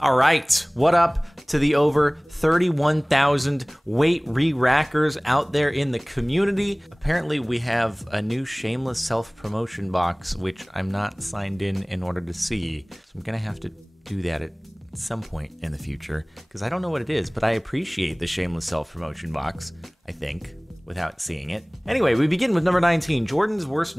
All right, what up to the over 31,000 weight re-rackers out there in the community? Apparently, we have a new shameless self-promotion box, which I'm not signed in in order to see. So I'm gonna have to do that at some point in the future because I don't know what it is, but I appreciate the shameless self-promotion box. I think without seeing it. Anyway, we begin with number 19. Jordan's worst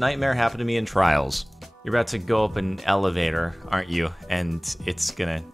nightmare happened to me in trials. You're about to go up an elevator, aren't you? And it's gonna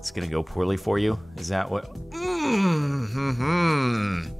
it's gonna go poorly for you. Is that what? Mm-hmm.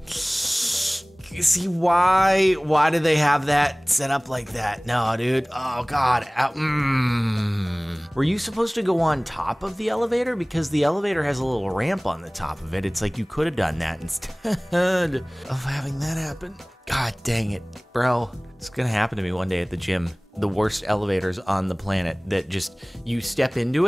See why? Why do they have that set up like that? No, dude. Oh God. Mm. Were you supposed to go on top of the elevator because the elevator has a little ramp on the top of it? It's like you could have done that instead of having that happen. God dang it, bro. It's gonna happen to me one day at the gym the worst elevators on the planet that just you step into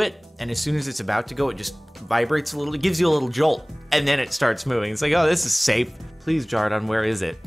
it and as soon as it's about to go it just vibrates a little it gives you a little jolt and then it starts moving. It's like oh this is safe. Please jardon where is it?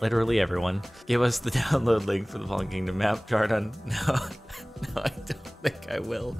Literally everyone. Give us the download link for the fallen kingdom map jardon. No no i don't think i will.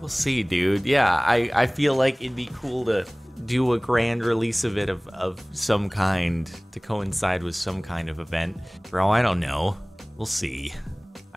We'll see dude. Yeah i i feel like it'd be cool to do a grand release of it of, of some kind to coincide with some kind of event. Bro i don't know. We'll see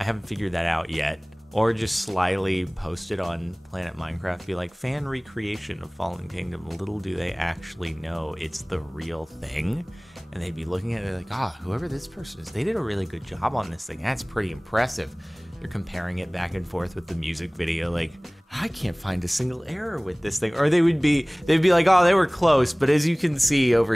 I haven't figured that out yet. Or just slyly post it on Planet Minecraft, be like, fan recreation of Fallen Kingdom. Little do they actually know it's the real thing. And they'd be looking at it like, ah, whoever this person is, they did a really good job on this thing. That's pretty impressive. They're comparing it back and forth with the music video, like, I can't find a single error with this thing. Or they would be, they'd be like, oh, they were close, but as you can see over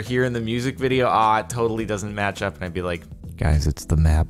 here in the music video, ah, it totally doesn't match up. And I'd be like, guys, it's the map.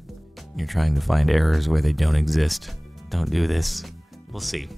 You're trying to find errors where they don't exist. Don't do this. We'll see.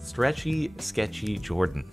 Stretchy, sketchy Jordan.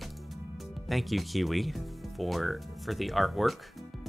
Thank you, Kiwi, for for the artwork.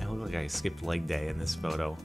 I look like I skipped leg day in this photo.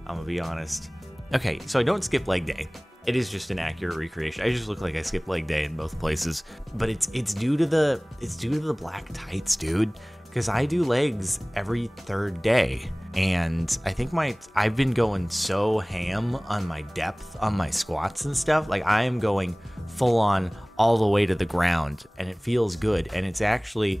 I'm gonna be honest. Okay, so I don't skip leg day. It is just an accurate recreation. I just look like I skipped leg day in both places. But it's it's due to the it's due to the black tights, dude because I do legs every third day. And I think my I've been going so ham on my depth on my squats and stuff. Like I am going full on all the way to the ground and it feels good. And it's actually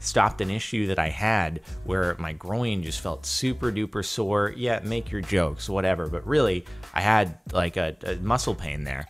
stopped an issue that I had where my groin just felt super duper sore. Yeah, make your jokes, whatever. But really, I had like a, a muscle pain there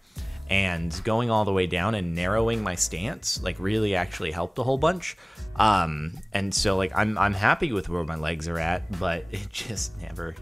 and going all the way down and narrowing my stance like really actually helped a whole bunch. Um and so like i'm i'm happy with where my legs are at but it just never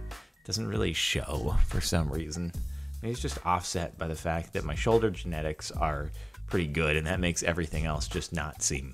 doesn't really show for some reason. Maybe it's just offset by the fact that my shoulder genetics are pretty good and that makes everything else just not seem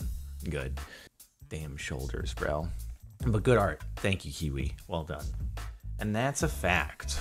good. Damn shoulders bro. But good art. Thank you kiwi well done. And that's a fact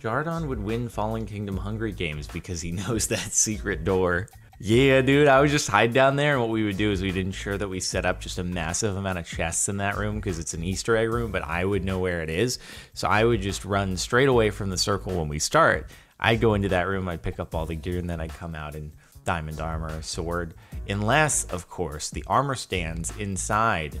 Jardon would win Fallen Kingdom Hungry Games because he knows that secret door. Yeah, dude, I would just hide down there, and what we would do is we'd ensure that we set up just a massive amount of chests in that room because it's an Easter egg room, but I would know where it is. So I would just run straight away from the circle when we start. I'd go into that room, I'd pick up all the gear, and then I'd come out in diamond armor, sword. Unless, of course, the armor stands inside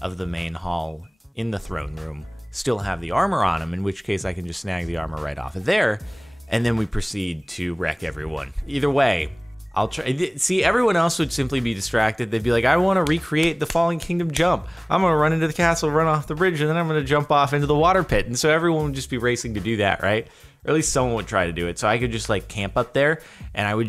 of the main hall in the throne room still have the armor on them, in which case I can just snag the armor right off of there, and then we proceed to wreck everyone. Either way, I'll try. See, everyone else would simply be distracted. They'd be like, I want to recreate the Fallen Kingdom jump. I'm going to run into the castle, run off the bridge, and then I'm going to jump off into the water pit. And so everyone would just be racing to do that, right? Or at least someone would try to do it. So I could just like camp up there and I would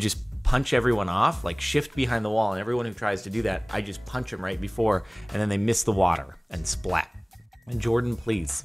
just punch everyone off, like shift behind the wall. And everyone who tries to do that, I just punch them right before, and then they miss the water and splat. Jordan, please.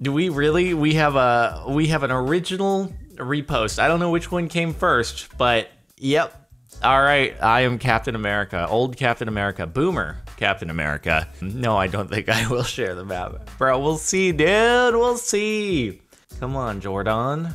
Do we really? We have a we have an original repost. I don't know which one came first, but yep. All right, I am Captain America, old Captain America, boomer Captain America. No, I don't think I will share the map. Bro, we'll see, dude. We'll see. Come on, Jordan.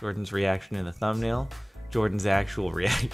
Jordan's reaction in the thumbnail. Jordan's actual reaction.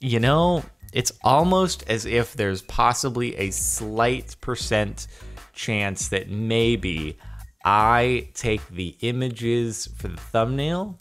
you know, it's almost as if there's possibly a slight percent chance that maybe I take the images for the thumbnail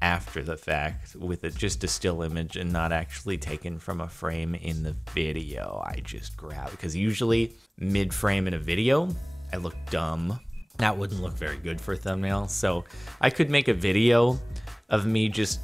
after the fact with it just a still image and not actually taken from a frame in the video. I just grab because usually mid frame in a video, I look dumb. That wouldn't look very good for a thumbnail. So I could make a video of me just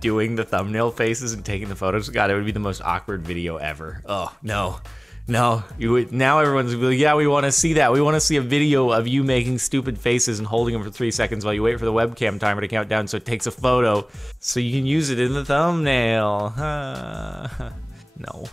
doing the thumbnail faces and taking the photos. God, it would be the most awkward video ever. Oh no, no. You would now everyone's gonna be like, yeah, we want to see that. We want to see a video of you making stupid faces and holding them for three seconds while you wait for the webcam timer to count down so it takes a photo so you can use it in the thumbnail. no.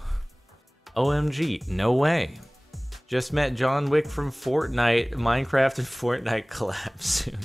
OMG, no way. Just met John Wick from Fortnite. Minecraft and Fortnite collab soon.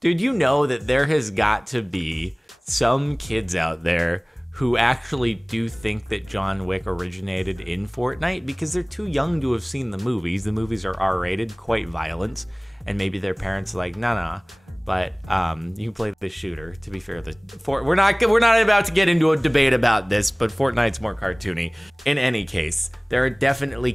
Dude, you know that there has got to be some kids out there who actually do think that John Wick originated in Fortnite because they're too young to have seen the movies. The movies are R rated, quite violent, and maybe their parents are like, nah, nah. But um, you play the shooter. To be fair, the we're not we're not about to get into a debate about this, but Fortnite's more cartoony. In any case, there are definitely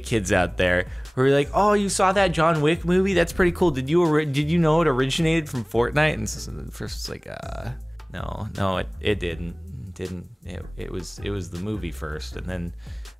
kids out there who are like, "Oh, you saw that John Wick movie? That's pretty cool. Did you did you know it originated from Fortnite?" And first, it's like, uh, no, no, it, it didn't. Didn't. It, it was it was the movie first, and then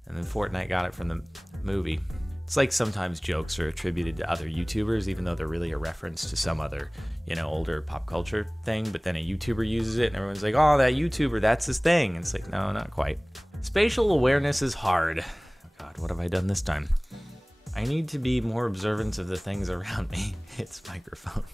and then Fortnite got it from the movie. It's like sometimes jokes are attributed to other YouTubers, even though they're really a reference to some other, you know, older pop culture thing. But then a YouTuber uses it, and everyone's like, "Oh, that YouTuber, that's his thing." And it's like, no, not quite. Spatial awareness is hard. Oh God, what have I done this time? I need to be more observant of the things around me. It's microphone.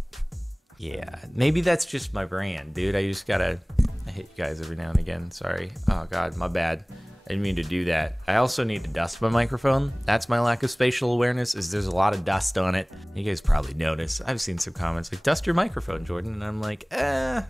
yeah, maybe that's just my brand, dude. I just gotta I hit you guys every now and again. Sorry. Oh God, my bad. I didn't mean to do that. I also need to dust my microphone. That's my lack of spatial awareness is there's a lot of dust on it. You guys probably notice. I've seen some comments like, dust your microphone, Jordan. And I'm like, eh,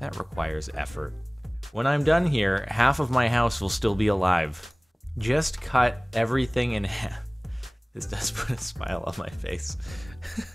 that requires effort. When I'm done here, half of my house will still be alive. Just cut everything in half. This does put a smile on my face.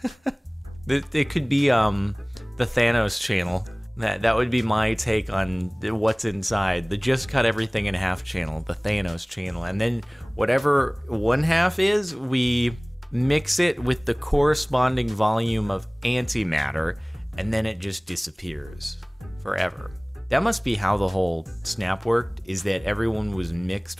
it, it could be um the Thanos channel that that would be my take on what's inside. The just cut everything in half channel, the Thanos channel, and then whatever one half is, we mix it with the corresponding volume of antimatter, and then it just disappears forever. That must be how the whole snap worked, is that everyone was mixed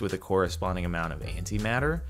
with a corresponding amount of antimatter,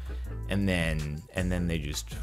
and then and then they just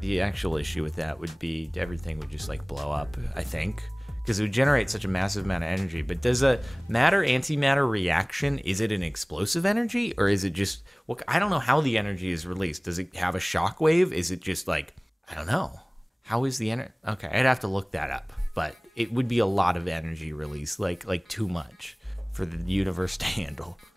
the actual issue with that would be everything would just like blow up, I think because it would generate such a massive amount of energy. But does a matter antimatter reaction is it an explosive energy or is it just well I don't know how the energy is released. Does it have a shock wave? Is it just like I don't know. How is the energy? Okay, I'd have to look that up. But it would be a lot of energy release, like like too much for the universe to handle.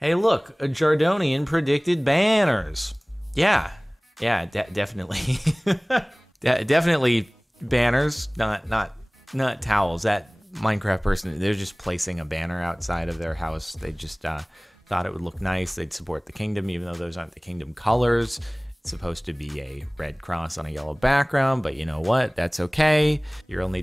Hey, look, a Jardonian predicted banners. Yeah, yeah, de- definitely, de- definitely banners, not not not towels. That Minecraft person, they're just placing a banner outside of their house. They just uh, thought it would look nice. They'd support the kingdom, even though those aren't the kingdom colors. It's supposed to be a red cross on a yellow background, but you know what? That's okay. You're only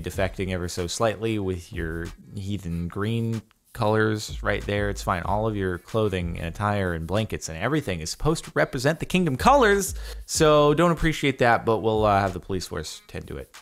defecting ever so slightly with your heathen green colors right there. It's fine. All of your clothing and attire and blankets and everything is supposed to represent the kingdom colors. So don't appreciate that, but we'll uh, have the police force tend to it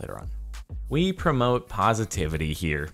later on. We promote positivity here.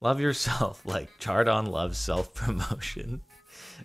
Love yourself like Chardon loves self promotion.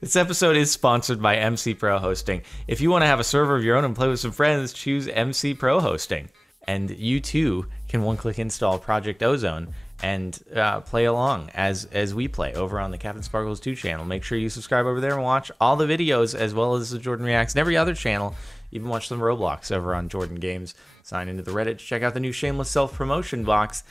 this episode is sponsored by MC Pro Hosting. If you want to have a server of your own and play with some friends, choose MC Pro Hosting. And you too can one click install Project Ozone and uh, play along as as we play over on the CaptainSparklez 2 channel. Make sure you subscribe over there and watch all the videos as well as the Jordan Reacts and every other channel. Even watch some Roblox over on Jordan Games. Sign into the Reddit check out the new shameless self promotion box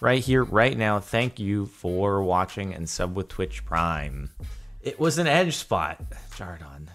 right here, right now. Thank you for watching and sub with Twitch Prime. It was an edge spot, Jardon.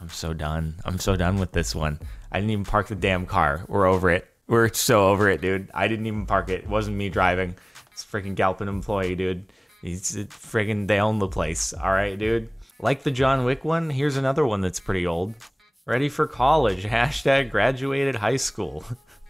I'm so done. I'm so done with this one. I didn't even park the damn car. We're over it. We're so over it, dude. I didn't even park it. It wasn't me driving. It's freaking Galpin employee, dude. He's freaking they own the place. All right, dude. Like the John Wick one, here's another one that's pretty old. Ready for college. Hashtag graduated high school.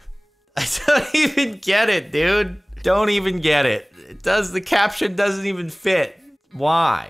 I don't even get it, dude. Don't even get it. It does the caption doesn't even fit. Why?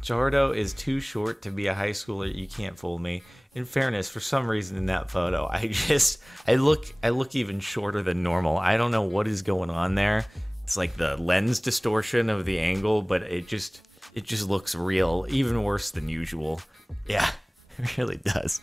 Jardo is too short to be a high schooler. You can't fool me. In fairness, for some reason in that photo, I just I look I look even shorter than normal. I don't know what is going on there. It's like the lens distortion of the angle, but it just it just looks real, even worse than usual. Yeah, it really does.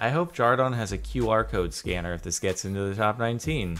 I hope Jardon has a QR code scanner if this gets into the top 19.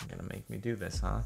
You're gonna make me do this, huh?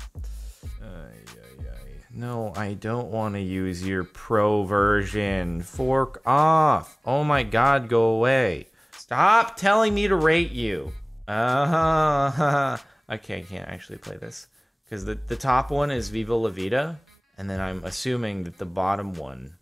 No, I don't want to use your pro version. Fork off. Oh my god, go away. Stop telling me to rate you. Uh huh. okay, I can't actually play this. Because the, the top one is Viva La Vida. And then I'm assuming that the bottom one,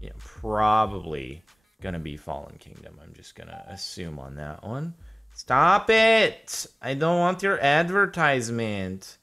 yeah, probably gonna be Fallen Kingdom. I'm just gonna assume on that one. Stop it! I don't want your advertisement.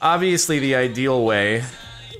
Obviously, the ideal way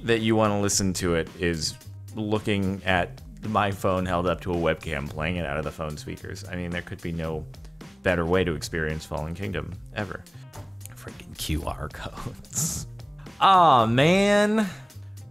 that you want to listen to it is looking at my phone held up to a webcam playing it out of the phone speakers. I mean, there could be no better way to experience Fallen Kingdom ever. Freaking QR codes. Aw, oh, man.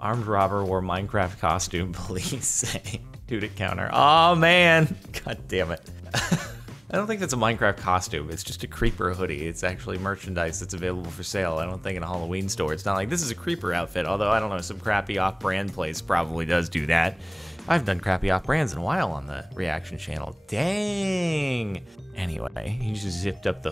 Armed robber wore Minecraft costume, police say. Dude at counter. Oh, man. God damn it. I don't think that's a Minecraft costume. It's just a creeper hoodie. It's actually merchandise that's available for sale. I don't think in a Halloween store. It's not like this is a creeper outfit, although I don't know, some crappy off-brand place probably does do that. I've done crappy off-brands in a while on the reaction channel. Dang! Anyway, he just zipped up the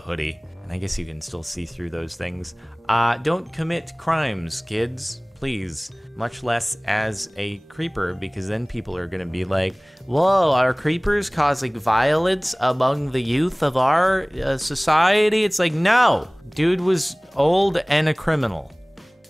hoodie, and I guess you can still see through those things. Uh, don't commit crimes, kids please, much less as a creeper, because then people are to be like, whoa, are creepers causing violence among the youth of our uh, society? It's like, no, dude was old and a criminal.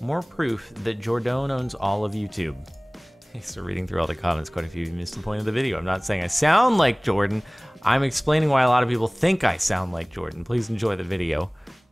More proof that Jordan owns all of YouTube. So reading through all the comments, quite a few you missed the point of the video. I'm not saying I sound like Jordan. I'm explaining why a lot of people think I sound like Jordan. Please enjoy the video.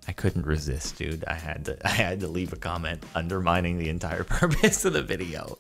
I couldn't resist, dude. I had to I had to leave a comment undermining the entire purpose of the video.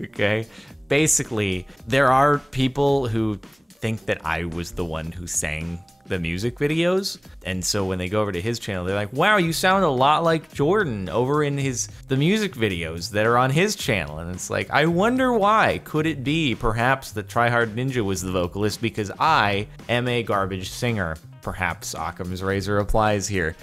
Okay? Basically, there are people who think that I was the one who sang the music videos. And so when they go over to his channel, they're like, "Wow, you sound a lot like Jordan over in his the music videos that are on his channel." And it's like, I wonder why. Could it be perhaps that Tryhard Ninja was the vocalist because I am a garbage singer? Perhaps Occam's razor applies here.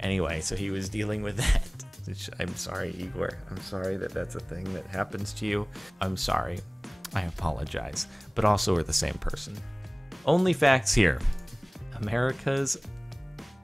Anyway, so he was dealing with that. I'm sorry, Igor. I'm sorry that that's a thing that happens to you. I'm sorry. I apologize. But also, we're the same person. Only facts here America's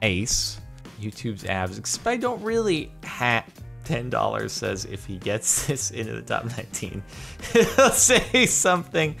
ace, YouTube's abs. I don't really have. $10 says if he gets this into the top 19, he'll say something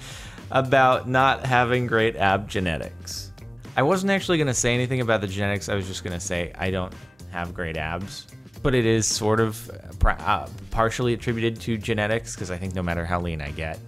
about not having great ab genetics. I wasn't actually going to say anything about the genetics. I was just going to say I don't have great abs, but it is sort of uh, partially attributed to genetics because I think no matter how lean I get,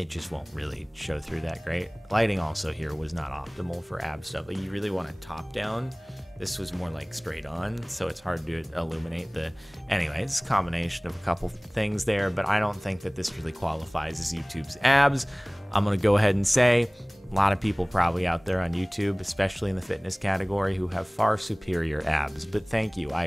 it just won't really show through that great. Lighting also here was not optimal for ab stuff. Like you really want to top down. This was more like straight on, so it's hard to illuminate the. Anyway, it's a combination of a couple things there, but I don't think that this really qualifies as YouTube's abs. I'm gonna go ahead and say a lot of people probably out there on YouTube, especially in the fitness category, who have far superior abs. But thank you. I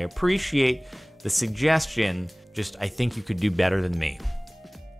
appreciate the suggestion. Just, I think you could do better than me.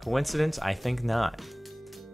Coincidence? I think not.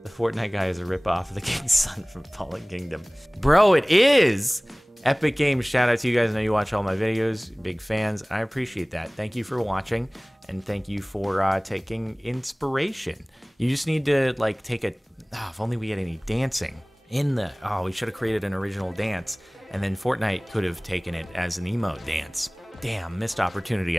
The Fortnite guy is a ripoff of the King's Son from Fallen Kingdom. Bro, it is! Epic Games, shout out to you guys. I know you watch all my videos, big fans. I appreciate that. Thank you for watching, and thank you for uh, taking inspiration. You just need to like take a oh, if only we had any dancing in the, oh, we should have created an original dance. And then Fortnite could have taken it as an emo dance. Damn, missed opportunity.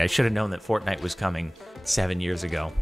I should have known that Fortnite was coming seven years ago.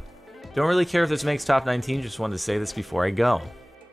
Don't really care if this makes top 19, just wanted to say this before I go.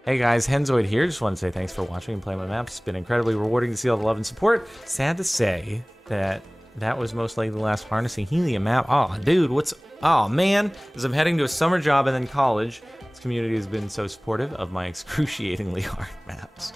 Hey guys, Henzoid here. Just wanted to say thanks for watching and playing my maps. It's been incredibly rewarding to see all the love and support. Sad to say that that was most likely the last harnessing helium map. Oh, dude, what's... Oh, man. As I'm heading to a summer job and then college, this community has been so supportive of my excruciatingly hard maps,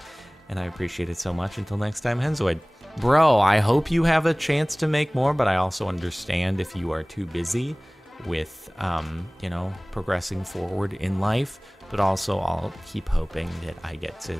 and I appreciate it so much. Until next time, Henzoid. Bro, I hope you have a chance to make more, but I also understand if you are too busy with, um, you know, progressing forward in life. But also, I'll keep hoping that I get to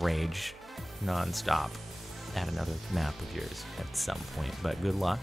rage nonstop at another map of yours at some point. But good luck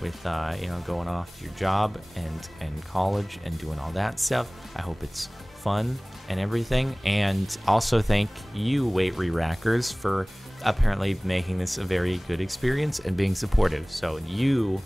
with uh, you know going off your job and and college and doing all that stuff. I hope it's fun and everything. And also thank you, Weight Re-Rackers, for apparently making this a very good experience and being supportive. So you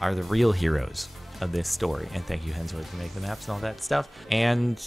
are the real heroes of this story. And thank you, Henzoid, for making the maps and all that stuff. And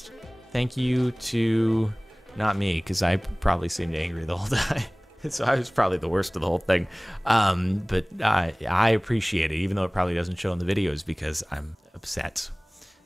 Thank you to not me, because I probably seemed angry the whole time. so I was probably the worst of the whole thing. Um, but I, I appreciate it, even though it probably doesn't show in the videos because I'm upset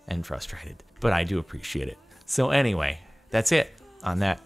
and frustrated. But I do appreciate it. So anyway, that's it on that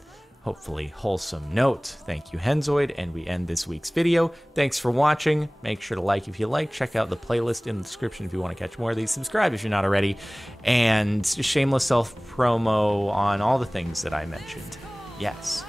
hopefully wholesome note. Thank you, Henzoid, and we end this week's video. Thanks for watching. Make sure to like if you like. Check out the playlist in the description if you want to catch more of these. Subscribe if you're not already. And shameless self promo on all the things that I mentioned. Yes,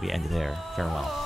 we end there. Farewell.